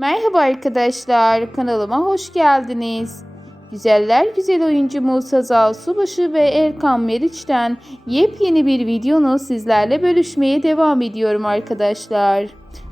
Merhaba arkadaşlar, kanalıma hoş geldiniz. Güzeller güzel oyuncumuz Hazal Subaşı ve Erkan Meriç'ten yepyeni bir videonu sizlerle bölüşmeye devam ediyorum arkadaşlar.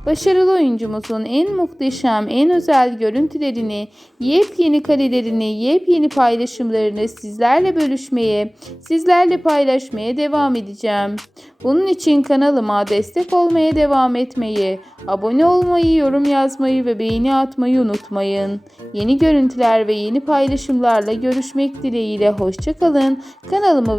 Başarılı oyuncumuzun en muhteşem, en özel görüntülerini, yepyeni karelerini, yepyeni paylaşımlarını sizlerle bölüşmeye, sizlerle paylaşmaya devam edeceğim. Bunun için kanalıma destek olmaya devam etmeyi, abone olmayı, yorum yazmayı ve beğeni atmayı unutmayın. Yeni görüntüler ve yeni paylaşımlarla görüşmek dileğiyle hoşçakalın. Kanalımı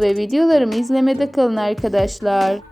ve videolarımı izlemede kalın arkadaşlar.